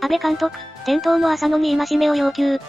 安倍監督、転倒の浅野に戒めを要求。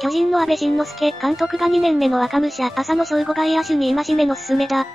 巨人の安倍晋之助監督が2年目の赤武者浅野翔吾外野手に戒めの勧めだ。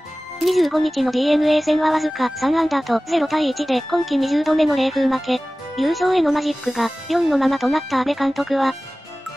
25日の DNA 戦はわずか3安打と0対1で今季20度目の冷風負け。優勝へのマジックが4のままとなった安倍監督は、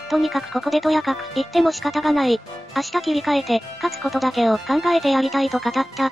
とにかくここでとやかく言っても仕方がない。明日切り替えて、勝つことだけを考えてやりたいと語った。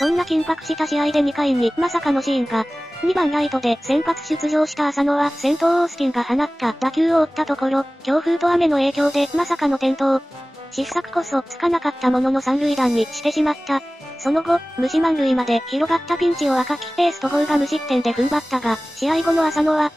そんな緊迫した試合で2回にまさかのシーンが、2番ライトで先発出場した浅野は先頭オースティンが放った打球を追ったところ、強風と雨の影響でまさかの転倒。失策こそつかなかったものの三塁弾にしてしまった。その後、無視満塁まで広がったピンチを赤木ペースとゴーが無失点で踏ん張ったが、試合後の浅野は、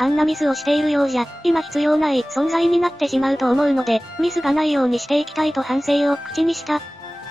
あんなミスをしているようじゃ、今必要ない存在になってしまうと思うので、ミスがないようにしていきたいと反省を口にした。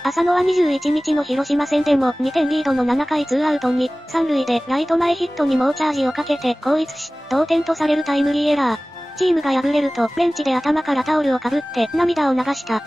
浅野は21日の広島戦でも2点リードの7回2アウトに、3塁でライト前ヒットに猛チャージをかけて後逸し、同点とされるタイムリーエラー。チームが敗れるとベンチで頭からタオルをかぶって涙を流した。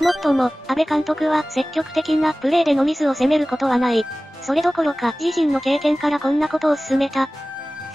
もっとも、安倍監督は積極的なプレーでのミスを責めることはない。それどころか自身の経験からこんなことを進めた。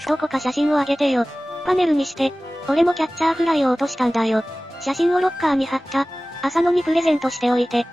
どこか写真をあげてよ。パネルにして。俺もキャッチャーフライを落としたんだよ。写真をロッカーに貼った。浅野にプレゼントしておいて。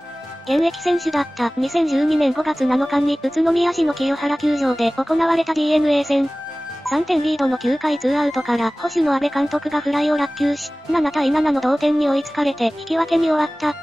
現役選手だった2012年5月7日に宇都宮市の清原球場で行われた DNA 戦。3点リードの9回2アウトから保守の安倍監督がフライを落球し、7対7の同点に追いつかれて引き分けに終わった。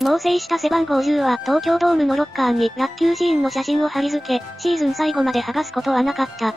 猛省した背番号10は東京ドームのロッカーに落球シーンの写真を貼り付け、シーズン最後まで剥がすことはなかった。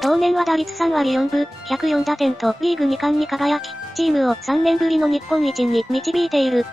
同年は打率3割4分、104打点とリーグ2冠に輝き、チームを3年ぶりの日本一に導いている。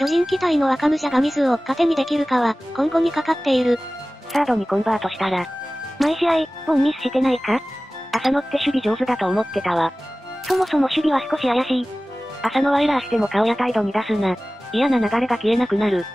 巨人期待の赤武者がミスを糧にできるかは、今後にかかっている。サードにコンバートしたら、毎試合、ボンミスしてないか？浅野って守備上手だと思ってたわ。そもそも守備は少し怪しい。浅野はエラーしても顔や態度に出すな。嫌な流れが消えなくなる。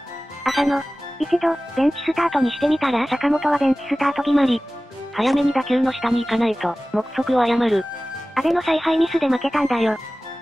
浅野、一度、ベンチスタートにしてみたら坂本はベンチスタート決まり。早めに打球の下に行かないと、目測を謝る。安倍の采配ミスで負けたんだよ。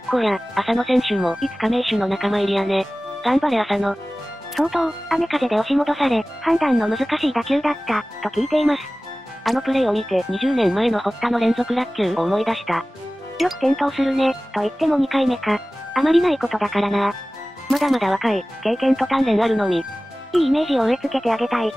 こうや、浅野選手も、いつか名手の仲間入りやね。頑張れ浅野。相当、雨風で押し戻され、判断の難しい打球だった、と聞いています。あのプレーを見て20年前の堀田の連続落球を思い出した。よく転倒するね、と言っても2回目か。あまりないことだからな。まだまだ若い、経験と鍛錬あるのに。いいイメージを植え付けてあげたい。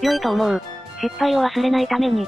良いと思う。失敗を忘れないために。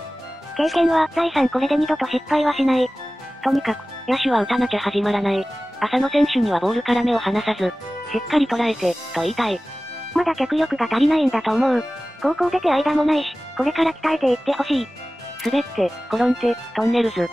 経験は財産これで二度と失敗はしない。とにかく、野手は打たなきゃ始まらない。浅野選手にはボールから目を離さず、しっかり捉えて、と言いたい。まだ脚力が足りないんだと思う。高校出て間もないし、これから鍛えていってほしい。滑って、転んで、トンネルズ、